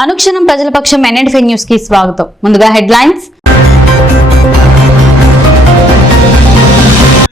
అనుక్షణం ప్రజల పక్షం ఎన్ఎన్ఫై న్యూస్కి స్వాగతం. ముందుగా హెడ్లైన్స్.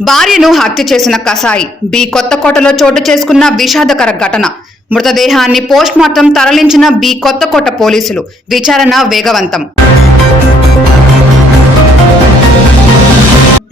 భార్యను హత్య చేసిన కసాయి బి కొత్తకోటలో చోటు చేసుకున్న విషాదకర ఘటన. మృతదేహాన్ని పోస్ట్మార్టం తరలించిన బి కొత్తకోట పోలీసులు. విచారణ వేగవంతం.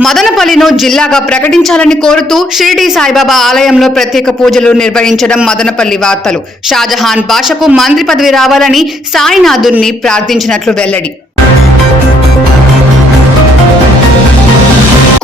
మదనపల్లిను జిల్లాగా ప్రకటించాలని కోరుతూ షిరిడి సాయిబాబా ఆలయంలో ప్రత్యేక పూజలు నిర్వహించడం మదనపల్లి వార్తలు. షాజహాన్ భాషకు మంత్రి పదవి రావాలని సాయినాథుణ్ణి ప్రార్థించినట్లు వెల్లడి.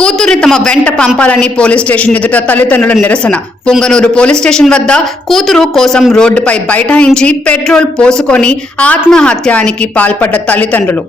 కూతుర్ని తమ వెంట పంపాలని పోలీస్ స్టేషన్ ఎదుట తల్లిదండ్రుల నిరసన. పుంగనూరు పోలీస్ స్టేషన్ వద్ద కూతురు కోసం రోడ్డుపై బైఠాయించి పెట్రోల్ పోసుకొని ఆత్మహత్యానికి పాల్పడ్డ తల్లిదండ్రులు.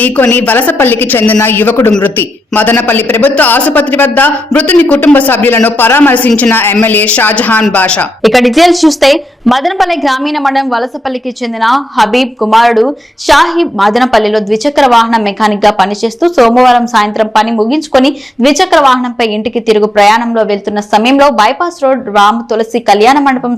ఢీకొని వలసపల్లికి చెందిన యువకుడు మృతి. మదనపల్లి ప్రభుత్వ ఆసుపత్రి వద్ద మృతుని కుటుంబ సభ్యులను పరామర్శించిన ఎమ్మెల్యే షాజహాన్ బాషా. ఇక డీటెయిల్స్ చూస్తే మదనపల్లి గ్రామీణ మండలం వలసపల్లికి చెందిన హబీబ్ కుమారుడు షాహిబ్ మదనపల్లిలో ద్విచక్ర వాహన మెకానిక్గా పనిచేస్తూ సోమవారం సాయంత్రం పని ముగించుకొని ద్విచక్ర వాహనంపై ఇంటికి తిరుగు ప్రయాణంలో వెళ్తున్న సమయంలో బైపాస్ రోడ్ రామ్ తులసి కళ్యాణ మండపం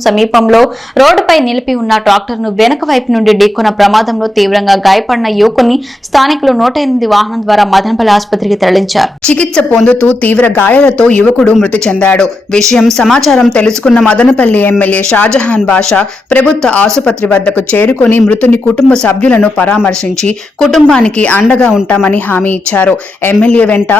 సమీపంలో రోడ్డుపై నిలిపి ఉన్న ట్రాక్టర్ను వెనక వైపు నుండి ఢీకొన్న ప్రమాదంలో తీవ్రంగా గాయపడిన యువకుని స్థానిక స్థానికులు నూట ఎనిమిది వాహనం ద్వారా మదనపల్లి ఆసుపత్రికి తరలించారు. చికిత్స పొందుతూ తీవ్ర గాయాలతో యువకుడు మృతి చెందాడు. విషయం సమాచారం తెలుసుకున్న మదనపల్లి ఎమ్మెల్యే షాజహాన్ బాషా ప్రభుత్వ ఆసుపత్రి వద్దకు చేరుకొని మృతుని కుటుంబ సభ్యులను పరామర్శించి కుటుంబానికి అండగా ఉంటామని హామీ ఇచ్చారు. ఎమ్మెల్యే వెంట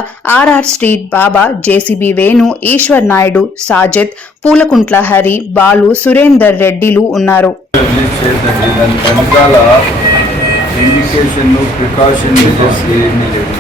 RR street Baba JCB Venu Eshwar Naidu Sajid Poolakuntla Hari Balu Surender రెడ్డిలు ఉన్నారు. ఇండికేషన్ ప్రికాషన్ మెజర్స్ ఏమీ లేవు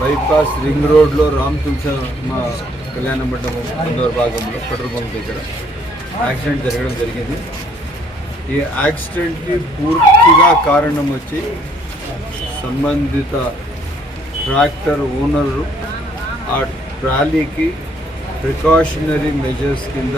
బైపాస్ రింగ్ రోడ్లో రామ్ తులస మా కళ్యాణ మండపం ముందర భాగంలో పెట్రోల్ బంక్ దగ్గర యాక్సిడెంట్ జరగడం జరిగింది. ఈ యాక్సిడెంట్కి పూర్తిగా కారణం వచ్చి సంబంధిత ట్రాక్టర్ ఓనరు ఆ ట్రాలీకి ప్రికాషనరీ మెజర్స్ కింద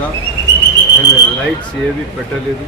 లైట్స్ ఏవి పెట్టలేదు.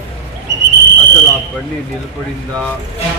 అసలు ఆ బండి నిలబడిందా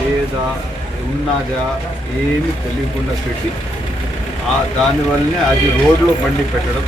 లేదా ఉన్నదా ఏమి తెలియకుండా పెట్టి ఆ దానివల్లనే అది రోడ్లో బండి పెట్టడం.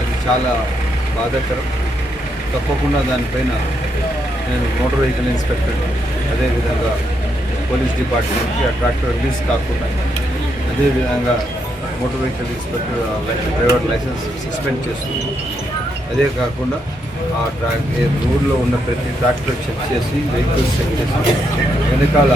అది చాలా బాధాకరం. తప్పకుండా దానిపైన నేను మోటార్ వెహికల్ ఇన్స్పెక్టర్ అదేవిధంగా పోలీస్ డిపార్ట్మెంట్కి ఆ ట్రాక్టర్ రిలీజ్ కాకుండా అదేవిధంగా motor vehicle inspector driver licence suspend చేస్తుంది. అదే కాకుండా ఆ ట్రాక్ రోడ్లో ఉన్న ప్రతి ట్రాక్టర్ చెక్ చేసి వెహికల్స్ చెక్ చేసి వెనకాల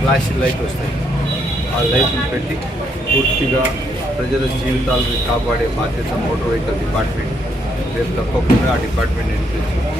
ఫ్లాష్ లైట్ వస్తాయి. ఆ లైట్లు పెట్టి పూర్తిగా ప్రజల జీవితాలను కాపాడే బాధ్యత మోటార్ వెహికల్ డిపార్ట్మెంట్. రేపు తప్పకుండా ఆ డిపార్ట్మెంట్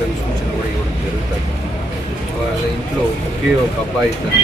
నేను సూచన కూడా ఇవ్వడం జరుగుతుంది వాళ్ళ ఇంట్లో ఒకే ఒక అబ్బాయి తను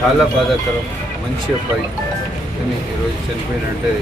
చాలా బాధాకరం. మంచి అబ్బాయి కానీ ఈరోజు చనిపోయినంటే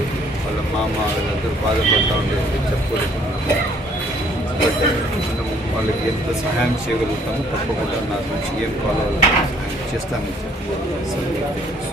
వాళ్ళ మామ వాళ్ళందరూ బాధపడతా ఉండేది చెప్పుకోలేకున్నాము బట్ మనం వాళ్ళకి ఎంత సహాయం చేయగలుగుతామో తప్పకుండా నాకు నుంచి ఏం కావాలో చేస్తామని చెప్పి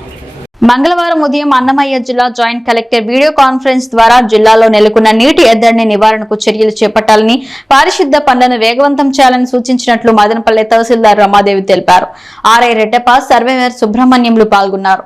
మంగళవారం ఉదయం అన్నమయ్య జిల్లా జాయింట్ కలెక్టర్ వీడియో కాన్ఫరెన్స్ ద్వారా జిల్లాలో నెలకొన్న నీటి ఎద్దడిని నివారణకు చర్యలు చేపట్టాలని పారిశుద్ధ పనులను వేగవంతం చేయాలని సూచించినట్లు మదనపల్లె తహసీల్దార్ రమాదేవి తెలిపారు. ఆర్ఐ రెడ్డప్ప సర్వేయర్ సుబ్రహ్మణ్యంలు పాల్గొన్నారు.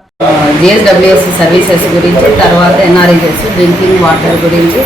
జిఎస్డబ్ల్యూఎస్ సర్వీసెస్ గురించి తర్వాత ఎన్ఆర్ఈఎస్ డ్రింకింగ్ వాటర్ గురించి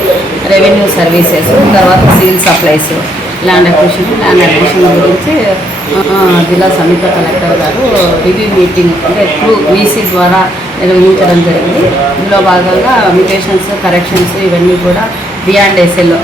రెవెన్యూ సర్వీసెస్ తర్వాత civil supplies land acquisition land acquisition గురించి జిల్లా సమీప కలెక్టర్ గారు రివ్యూ మీటింగ్ అంటే త్రూ వీసీ ద్వారా నిర్వహించడం జరిగింది. ఇందులో భాగంగా మ్యూటేషన్స్ కరెక్షన్స్ ఇవన్నీ కూడా బియాండ్ ఎస్ఎల్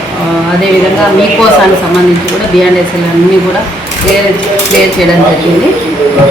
అదేవిధంగా మీకోసానికి సంబంధించి కూడా బియాండ్ ఎస్ఎల్ అన్నీ కూడా క్లియర్ క్లియర్ చేయడం జరిగింది.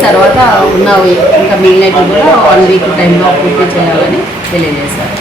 తర్వాత ఉన్న ఇంకా మిగిలినవి కూడా వన్ వీక్ టైంలో పూర్తి చేయాలని తెలియజేశారు.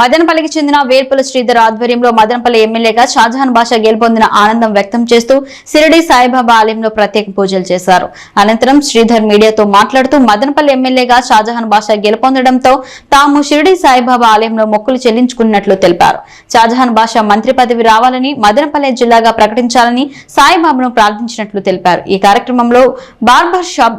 మదనపల్లికి చెందిన వేర్పుల శ్రీధర్ ఆధ్వర్యంలో మదనపల్లి ఎమ్మెల్యేగా షాజహాన్ బాషా గెలుపొందిన ఆనందం వ్యక్తం చేస్తూ సిరిడి సాయిబాబా ఆలయంలో ప్రత్యేక పూజలు చేశారు. అనంతరం శ్రీధర్ మీడియాతో మాట్లాడుతూ మదనపల్లి ఎమ్మెల్యేగా షాజహాన్ బాషా గెలుపొందడంతో తాము షిరిడి సాయిబాబా ఆలయంలో మొక్కులు చెల్లించుకున్నట్లు తెలిపారు. షాజహాన్ బాషా మంత్రి పదవి రావాలని మదనపల్లి జిల్లాగా ప్రకటించాలని సాయిబాబాను ప్రార్థించినట్లు తెలిపారు. ఈ కార్యక్రమంలో బార్బర్ షాప్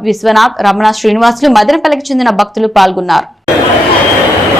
విశ్వనాథ్ రమణ శ్రీనివాసులు మదనపల్లికి చెందిన భక్తులు పాల్గొన్నారు.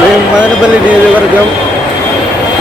మేము మదనపల్లి నియోజకవర్గం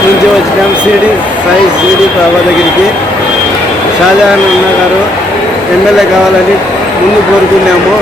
నుంచి వచ్చినాం సిడి సాయి సిడి బాబా దగ్గరికి. షాజహాన్ అన్న గారు ఎమ్మెల్యే కావాలని ముందు కోరుకున్నాము.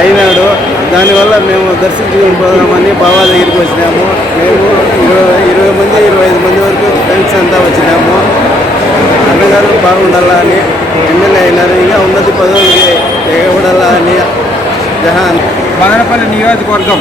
అయినాడు. దానివల్ల మేము దర్శించుకొని పోదామని బాబా దగ్గరికి వచ్చినాము. మేము ఇరవై ఇరవై మంది ఇరవై ఐదు మంది వరకు ఫ్రెండ్స్ అంతా వచ్చినాము. అన్నగారు బాగుండాలా అని ఎమ్మెల్యే అయినారు. ఇంకా ఉన్నతి పదవులకి ఎగబడాలా అని జహాన్. మదనపల్లి నియోజకవర్గం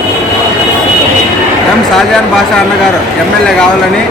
ఎం షాజహాన్ బాషా అన్నగారు ఎమ్మెల్యే కావాలని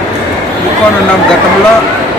ముక్కోనున్నాం గతంలో.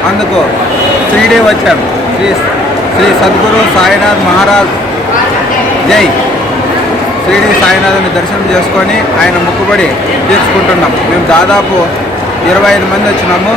అందుకు శ్రీడి వచ్చాం. శ్రీ శ్రీ సద్గురు సాయినాథ్ మహారాజ్. జై. శ్రీడి సాయినాథుని దర్శనం చేసుకొని ఆయన మొక్కుబడి తీర్చుకుంటున్నాం. మేము దాదాపు ఇరవై ఐదు మంది వచ్చినాము.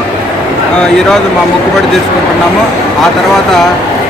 ఈరోజు మా మొక్కుబడి తీర్చుకుంటున్నాము. ఆ తర్వాత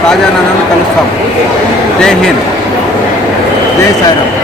షాజహాన్ కలుస్తాం. జై హింద్. జై సాయిరామ్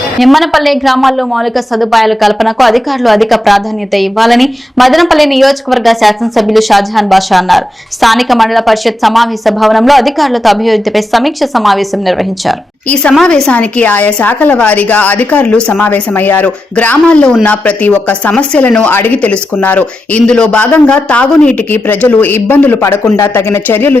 నిమ్మనపల్లి గ్రామాల్లో మౌలిక సదుపాయాల కల్పనకు అధికారులు అధిక ప్రాధాన్యత ఇవ్వాలని మదనపల్లి నియోజకవర్గ శాసనసభ్యులు షాజహాన్ బాషా అన్నారు. స్థానిక మండల పరిషత్ సమావేశ భవనంలో అధికారులతో అభివృద్ధిపై సమీక్ష సమావేశం నిర్వహించారు. ఈ సమావేశానికి ఆయా శాఖల వారీగా అధికారులు సమావేశమయ్యారు. గ్రామాల్లో ఉన్న ప్రతి ఒక్క సమస్యలను అడిగి తెలుసుకున్నారు. ఇందులో భాగంగా తాగునీటికి ప్రజలు ఇబ్బందులు పడకుండా తగిన చర్యలు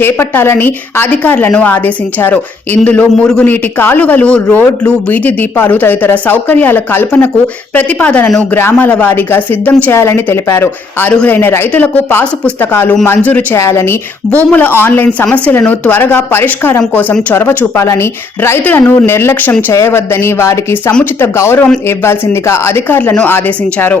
చేపట్టాలని అధికారులను ఆదేశించారు. ఇందులో మురుగునీటి కాలువలు రోడ్లు వీధి దీపాలు తదితర సౌకర్యాల కల్పనకు ప్రతిపాదనను గ్రామాల వారీగా సిద్ధం చేయాలని తెలిపారు. అర్హులైన రైతులకు పాసు పుస్తకాలు మంజూరు చేయాలని భూముల ఆన్లైన్ సమస్యలను త్వరగా పరిష్కారం కోసం చొరవ చూపాలని రైతులను నిర్లక్ష్యం చేయవద్దని వారికి సముచిత గౌరవం ఇవ్వాల్సిందిగా అధికారులను ఆదేశించారు.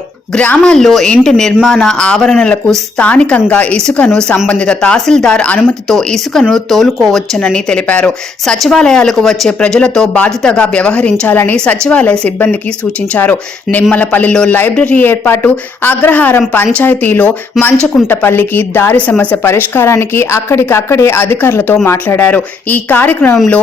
గ్రామాల్లో ఇంటి నిర్మాణ ఆవరణలకు స్థానికంగా ఇసుకను సంబంధిత తహసీల్దార్ అనుమతితో ఇసుకను తోలుకోవచ్చునని తెలిపారు. సచివాలయాలకు వచ్చే ప్రజలతో బాధ్యతగా వ్యవహరించాలని సచివాలయ సిబ్బందికి సూచించారు. నిమ్మలపల్లిలో లైబ్రరీ ఏర్పాటు అగ్రహారం పంచాయతీలో మంచకుంటపల్లికి దారి సమస్య పరిష్కారానికి అక్కడికక్కడే అధికారులతో మాట్లాడారు. ఈ కార్యక్రమంలో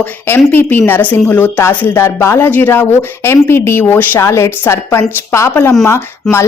ఎంపీపీ నరసింహులు తహసీల్దార్ బాలాజీరావు ఎంపీడీఓ షాలెట్ సర్పంచ్ పాపలమ్మ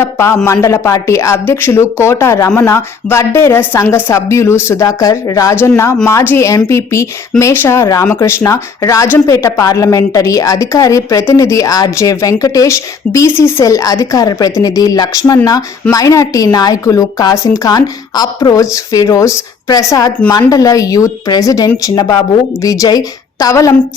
మల్లప్ప మండల పార్టీ అధ్యక్షులు కోట రమణ వడ్డేర సంఘ సభ్యులు సుధాకర్ రాజన్న మాజీ ఎంపీపీ మేష రామకృష్ణ రాజంపేట పార్లమెంటరీ అధికారి ప్రతినిధి ఆర్జే వెంకటేష్ బీసీ సెల్ అధికార ప్రతినిధి లక్ష్మణ మైనార్టీ నాయకులు కాసిం ఖాన్ అప్రోజ్ ఫిరోజ్ ప్రసాద్ మండల యూత్ ప్రెసిడెంట్ చిన్నబాబు విజయ్ తవలం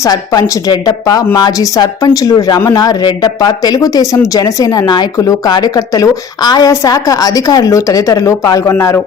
సర్పంచ్ రెడ్డప్ప మాజీ సర్పంచులు రమణ రెడ్డప్ప తెలుగుదేశం జనసేన నాయకులు కార్యకర్తలు ఆయా శాఖ అధికారులు తదితరులు పాల్గొన్నారు.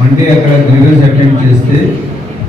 మండే అక్కడ గ్రివెన్స్ చేస్తే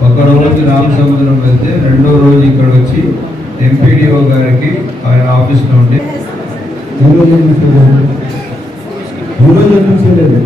ఒక రోజు రామసముద్రం వెళ్తే రెండో రోజు ఇక్కడ వచ్చి ఎంపీడీఓ గారికి ఆయన ఆఫీస్లో ఉండి. చేయలేదు చేయలేదు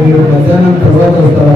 మీరు మధ్యాహ్నం తర్వాత వస్తారా?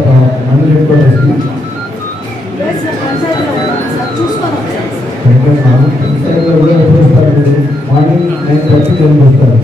పంచాయతీలో కూడా ఎప్పుడు మీరు? మార్నింగ్ నైన్ థర్టీ వస్తారు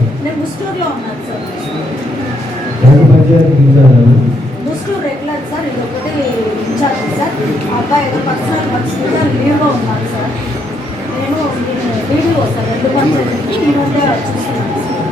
panchayat incharge Musturu regular sir ఇది ఒకటి ఇన్ఛార్జ్ సార్ ఆ అబ్బాయి ఏదో పర్సనల్ వర్క్స్ మీద లీవ్లో ఉన్నాను సార్ నేను వీడియో సార్ రెండు పంచాయతీ ఈ మధ్య చూస్తున్నాను సార్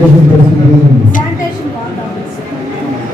శానిటేషన్ పరిస్థితి ఏముంది శానిటేషన్ బాగా ఉంది సార్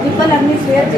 దిబ్బలన్నీ క్లియర్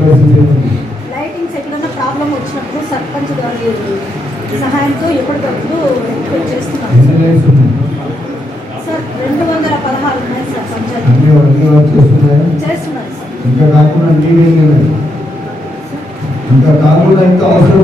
పరిస్థితి ఏముంది లైటింగ్స్ ఎక్కడైనా ప్రాబ్లం వచ్చినప్పుడు సర్పంచ్ గారి సహాయంతో ఎప్పటికప్పుడు ఉన్నాయి? సార్ రెండు వందల పదహారు ఉన్నాయి సార్ పంచాయతీ. సార్ ఇంకా కాకుండా ఇంకా కాకుండా ఇంకా అవసరం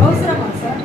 అవసరమా సార్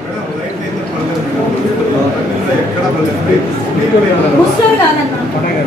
ముస్లిం కాదన్నా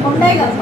కొండే కాదు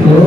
ఇప్పుడు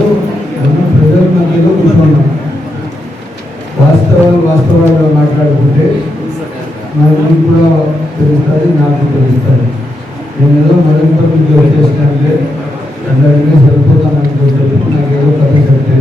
వాస్తవాలు వాస్తవాలుగా మాట్లాడుకుంటే నాకు కూడా తెలుస్తుంది నాకు తెలుస్తుంది నేను ఏదో మరింత నుంచి వచ్చేసినంటే అందరికీ సరిపోతానని చెప్పి నాకు ఏదో కథ చెప్తే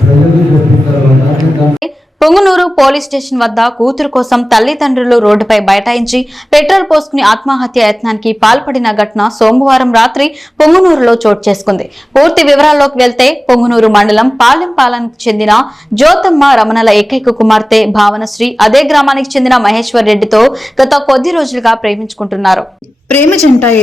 ప్రజలు చెప్పిన తర్వాత దాన్ని పొంగునూరు పోలీస్ స్టేషన్ వద్ద కూతురు కోసం తల్లిదండ్రులు రోడ్డుపై బైఠాయించి పెట్రోల్ పోసుకుని ఆత్మహత్య యత్నానికి పాల్పడిన ఘటన సోమవారం రాత్రి పొంగునూరులో చోటు చేసుకుంది. పూర్తి వివరాల్లోకి వెళ్తే పొంగునూరు మండలం పాలెంపాలెంకు చెందిన జ్యోతమ్మ రమణల ఏకైక కుమార్తె భావనశ్రీ అదే గ్రామానికి చెందిన మహేశ్వర్ రెడ్డితో గత కొద్ది రోజులుగా ప్రేమించుకుంటున్నారు. ప్రేమ జంట ఈ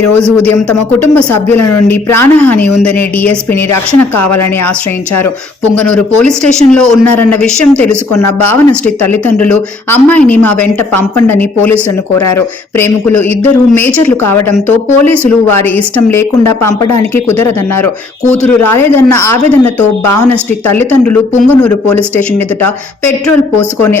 రోజు ఉదయం తమ కుటుంబ సభ్యుల నుండి ప్రాణహాని ఉందని డీఎస్పీని రక్షణ కావాలని ఆశ్రయించారు. పుంగనూరు పోలీస్ స్టేషన్లో ఉన్నారన్న విషయం తెలుసుకున్న భావనశ్రీ తల్లిదండ్రులు అమ్మాయిని మా వెంట పంపండని పోలీసులను కోరారు. ప్రేమికులు ఇద్దరు మేజర్లు కావడంతో పోలీసులు వారి ఇష్టం లేకుండా పంపడానికి కుదరదన్నారు. కూతురు రాలేదన్న ఆవేదనతో భావనశ్రీ తల్లిదండ్రులు పుంగనూరు పోలీస్ స్టేషన్ ఎదుట పెట్రోల్ పోసుకొని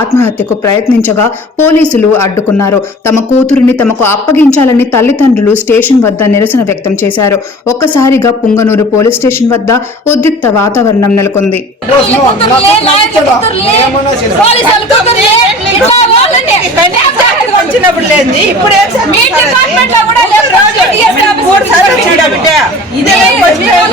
ఆత్మహత్యకు ప్రయత్నించగా పోలీసులు అడ్డుకున్నారు. తమ కూతురిని తమకు అప్పగించాలని తల్లిదండ్రులు స్టేషన్ వద్ద నిరసన వ్యక్తం చేశారు. ఒక్కసారిగా పుంగనూరు పోలీస్ స్టేషన్ వద్ద ఉద్రిక్త వాతావరణం నెలకొంది.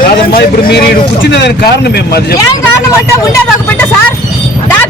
కాదమ్మా ఇప్పుడు మీరు కూర్చునే దానికి కారణం ఏం? మరి కారణం అంటే ఉండేది ఒక బిడ్డ సార్.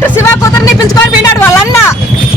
డాక్టర్ శివ కూతుర్ని పిలుచుకొని పోయినాడు వాళ్ళ అన్న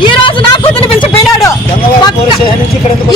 ఈ రోజు నా కూతుర్ని పిలిచి పోయినాడు.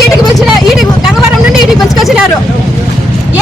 ఈటికి పిలిచిన ఈటికి గంగవరం నుండి ఈటికి పిలుచుకొచ్చినారు.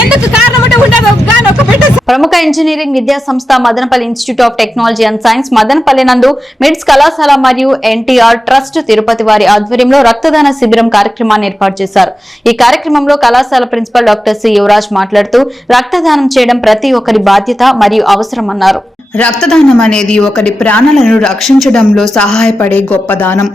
ఎందుకు కారణం అంటే ఉండేది? ఒక గాని ఒక బిడ్డ ప్రముఖ ఇంజనీరింగ్ విద్యా సంస్థ Madanapalle institute of technology and science Madanapalle నందు మిడ్స్ కళాశాల మరియు ఎన్టీఆర్ ట్రస్ట్ తిరుపతి వారి ఆధ్వర్యంలో రక్తదాన శిబిరం కార్యక్రమాన్ని ఏర్పాటు చేశారు. ఈ కార్యక్రమంలో కళాశాల ప్రిన్సిపల్ డాక్టర్ సి యువరాజ్ మాట్లాడుతూ రక్తదానం చేయడం ప్రతి ఒక్కరి బాధ్యత మరియు అవసరం అన్నారు రక్తదానం అనేది ఒకరి ప్రాణాలను రక్షించడంలో సహాయపడే గొప్ప దానం.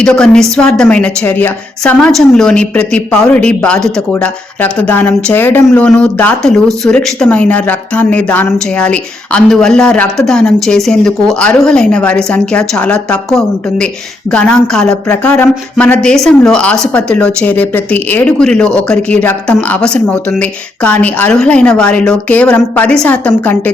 ఇదొక నిస్వార్థమైన చర్య. సమాజంలోని ప్రతి పౌరుడి బాధ్యత కూడా. రక్తదానం చేయడంలోనూ దాతలు సురక్షితమైన రక్తాన్ని దానం చేయాలి. అందువల్ల రక్తదానం చేసేందుకు అర్హులైన వారి సంఖ్య చాలా తక్కువ ఉంటుంది. గణాంకాల ప్రకారం మన దేశంలో ఆసుపత్రిలో చేరే ప్రతి ఏడుగురిలో ఒకరికి రక్తం అవసరమవుతుంది. కానీ అర్హులైన వారిలో కేవలం పది శాతం కంటే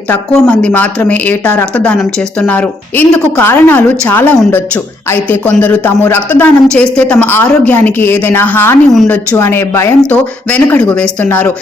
తక్కువ మంది మాత్రమే ఏటా రక్తదానం చేస్తున్నారు. ఇందుకు కారణాలు చాలా ఉండొచ్చు. అయితే కొందరు తాము రక్తదానం చేస్తే తమ ఆరోగ్యానికి ఏదైనా హాని ఉండొచ్చు అనే భయంతో వెనకడుగు వేస్తున్నారు.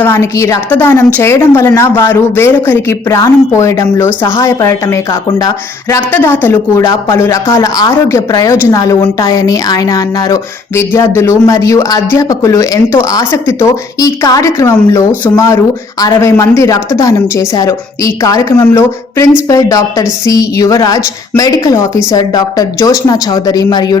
వాస్తవానికి రక్తదానం చేయడం వలన వారు వేరొకరికి ప్రాణం పోయడంలో సహాయపడటమే కాకుండా రక్తదాతలు కూడా పలు రకాల ఆరోగ్య ప్రయోజనాలు ఉంటాయని ఆయన అన్నారు. విద్యార్థులు మరియు అధ్యాపకులు ఎంతో ఆసక్తితో ఈ కార్యక్రమంలో సుమారు అరవై మంది రక్తదానం చేశారు. ఈ కార్యక్రమంలో principal doctor C Yuvaraj medical officer doctor Joshna Chowdary మరియు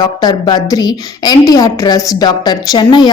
doctor Badri NTR trust doctor Chennaiah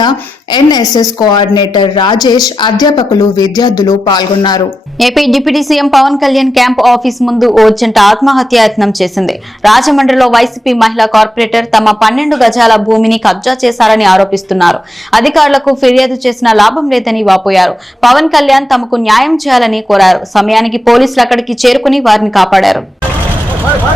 NSS coordinator Rajesh అధ్యాపకులు విద్యార్థులు పాల్గొన్నారు. AP deputy CM Pawan Kalyan camp office ముందు ఓ జంట ఆత్మహత్యాయత్నం చేసింది. రాజమండ్రిలో వైసీపీ మహిళా కార్పొరేటర్ తమ పన్నెండు గజాల భూమిని కబ్జా చేశారని ఆరోపిస్తున్నారు. అధికారులకు ఫిర్యాదు చేసిన లాభం లేదని వాపోయారు. పవన్ కళ్యాణ్ తమకు న్యాయం చేయాలని కోరారు. సమయానికి పోలీసులు అక్కడికి చేరుకుని వారిని కాపాడారు.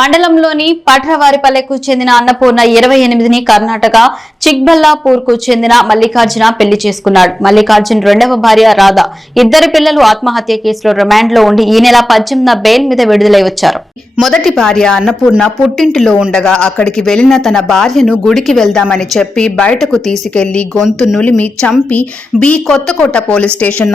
మండలంలోని పట్రవారిపల్లెకు చెందిన అన్నపూర్ణ ఇరవై ఎనిమిదిని కర్ణాటక చిక్బల్లాపూర్కు చెందిన మల్లికార్జున పెళ్ళి చేసుకున్నాడు. మల్లికార్జున్ రెండవ భార్య రాధ. ఇద్దరు పిల్లలు ఆత్మహత్య కేసులో రిమాండ్లో ఉండి ఈ నెల పద్దెనిమిదిన బెయిల్ మీద విడుదలై వచ్చారు. మొదటి భార్య అన్నపూర్ణ పుట్టింటిలో ఉండగా అక్కడికి వెళ్ళిన తన భార్యను గుడికి వెళ్దామని చెప్పి బయటకు తీసుకెళ్ళి గొంతు నులిమి చంపి బి కొత్తకోట పోలీస్ స్టేషన్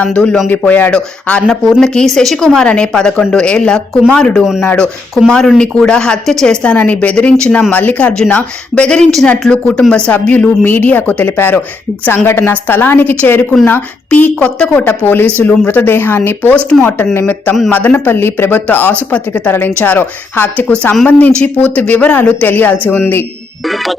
నందు లొంగిపోయాడు. అన్నపూర్ణకి శశికుమార్ అనే పదకొండు ఏళ్ళ కుమారుడు ఉన్నాడు. కుమారుణ్ణి కూడా హత్య చేస్తానని బెదిరించిన మల్లికార్జున బెదిరించినట్లు కుటుంబ సభ్యులు మీడియాకు తెలిపారు. సంఘటన స్థలానికి చేరుకున్న పి. కొత్తకోట పోలీసులు మృతదేహాన్ని పోస్టుమార్టం నిమిత్తం మదనపల్లి ప్రభుత్వ ఆసుపత్రికి తరలించారు. హత్యకు సంబంధించి పూర్తి వివరాలు తెలియాల్సి ఉంది.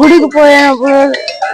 గుడికి పోయినప్పుడు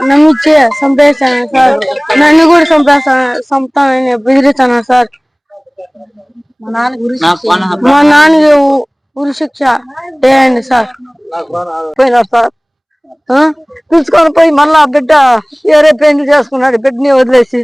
నమ్మిచ్చే చంపేస్తాను సార్. నన్ను కూడా చంపేస్తాను చంపుతానని బెదిరిస్తాను సార్. మా నాన్నకి ఉరి శిక్ష వేయండి సార్. పోయినా సార్. ఆ? పిలుచుకొని పోయి మళ్ళా ఆ బిడ్డ వేరే పెళ్ళి చేసుకున్నాడు బిడ్డని వదిలేసి.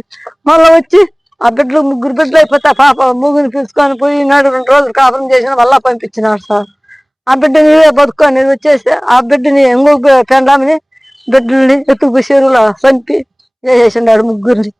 మళ్ళా వచ్చి ఆ బిడ్డలు ముగ్గురు బిడ్డలు అయిపోతే ఆ పాప ముగ్గురిని పిలుచుకొని పోయి నాడు రెండు రోజులు కాపురం చేసిన మళ్ళా పంపించినాడు సార్. ఆ బిడ్డని బతుకొని వచ్చేసి ఆ బిడ్డని ఇంకొక పెండామని బిడ్డల్ని ఎత్తుకు చెరువులో చంపి వేసేసినాడు ముగ్గురిని.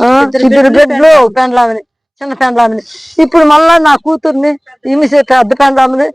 ఆ, ఇద్దరు బిడ్డలు పెండ్లామని చిన్న పెండ్లామని ఇప్పుడు మళ్ళా నా కూతుర్ని ఇమిసే పెద్ద పెండ్లామని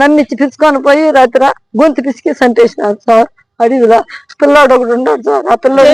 నమ్మించి పిలుచుకొని పోయి రాత్రి గొంతు పిసికి చంపేసినాడు సార్. అడవిలో పిల్లాడు ఒకడు ఉన్నాడు సార్. ఆ పిల్లోడు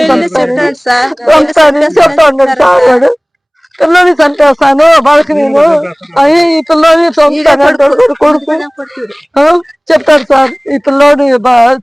చెప్తా ఉన్నాడు సార్? వాడు పిల్లని చంపేస్తాను బాలకి నేను అయ్యి ఈ పిల్లోని చంపుతాను కొడుకు. ఆ, చెప్తాడు సార్ ఈ పిల్లోని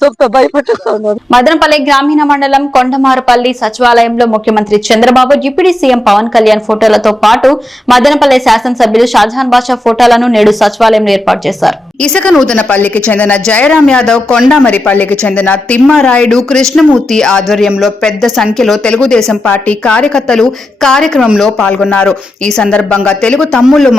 చెప్తా భయపెట్టిస్తాను మదనపల్లి గ్రామీణ మండలం కొండమారుపల్లి సచివాలయంలో ముఖ్యమంత్రి చంద్రబాబు డిప్యూటీ సీఎం పవన్ కళ్యాణ్ ఫోటోలతో పాటు మదనపల్లి శాసనసభ్యులు షాజహాన్ బాషా ఫోటోలను నేడు సచివాలయంలో ఏర్పాటు చేశారు. ఇసుక నూతనపల్లికి చెందిన జయరాం యాదవ్ కొండామరిపల్లికి చెందిన తిమ్మారాయుడు కృష్ణమూర్తి ఆధ్వర్యంలో పెద్ద సంఖ్యలో తెలుగుదేశం పార్టీ కార్యకర్తలు కార్యక్రమంలో పాల్గొన్నారు. ఈ సందర్భంగా తెలుగు తమ్ముళ్ళు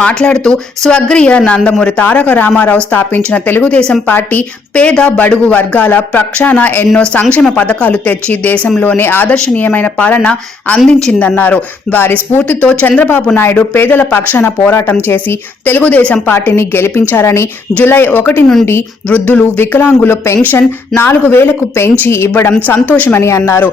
మాట్లాడుతూ స్వగ్రియ నందమూరి తారక రామారావు స్థాపించిన తెలుగుదేశం పార్టీ పేద బడుగు వర్గాల ప్రక్షాన ఎన్నో సంక్షేమ పథకాలు తెచ్చి దేశంలోనే ఆదర్శనీయమైన పాలన అందించిందన్నారు. వారి స్ఫూర్తితో చంద్రబాబు నాయుడు పేదల పక్షాన పోరాటం చేసి తెలుగుదేశం పార్టీని గెలిపించారని జులై ఒకటి నుండి వృద్ధులు వికలాంగుల పెన్షన్ నాలుగు వేలకు పెంచి ఇవ్వడం సంతోషమని అన్నారు.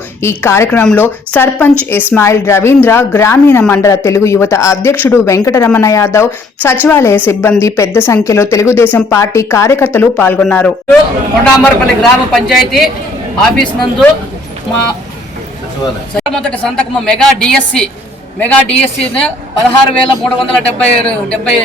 ఈ కార్యక్రమంలో సర్పంచ్ ఇస్మాయిల్ రవీంద్ర గ్రామీణ మండల తెలుగు యువత అధ్యక్షుడు వెంకటరమణ యాదవ్ సచివాలయ సిబ్బంది పెద్ద సంఖ్యలో తెలుగుదేశం పార్టీ కార్యకర్తలు పాల్గొన్నారు. గ్రామ పంచాయతీ ఆఫీస్ నందు మా మొదటి సంతకము మెగా డిఎస్సి మెగా డిఎస్సి పదహారు వేల మూడు వందల డెబ్బై డెబ్బై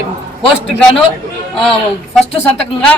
పోస్ట్ గాను ఫస్ట్ సంతకంగా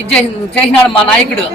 ఇది చేసి- చేసినాడు మా నాయకుడు.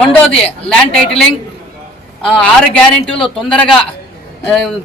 రెండోది ల్యాండ్ టైటిలింగ్. ఆరు గ్యారెంటీలు తొందరగా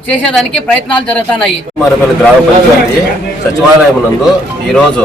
చేసేదానికి ప్రయత్నాలు జరుగుతున్నాయి. మరపల్లి గ్రామ పంచాయతీ సచివాలయం నందు ఈరోజు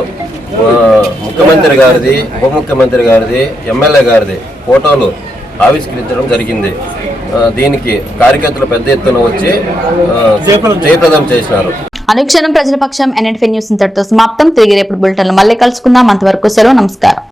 ముఖ్యమంత్రి గారిది ఉప ముఖ్యమంత్రి గారిది ఎమ్మెల్యే గారిది ఫోటోలు ఆవిష్కరించడం జరిగింది. దీనికి కార్యకర్తలు పెద్ద ఎత్తున వచ్చి జయప్రదం చేసినారు. అనుక్షణం ప్రజల పక్షం ఎన్ఎన్ఫీ న్యూస్ ఇంతటితో సమాప్తం. తిరిగి రేపు బులెటిన్లు మళ్ళీ కలుసుకుందాం. అంతవరకు సెలవు నమస్కారం.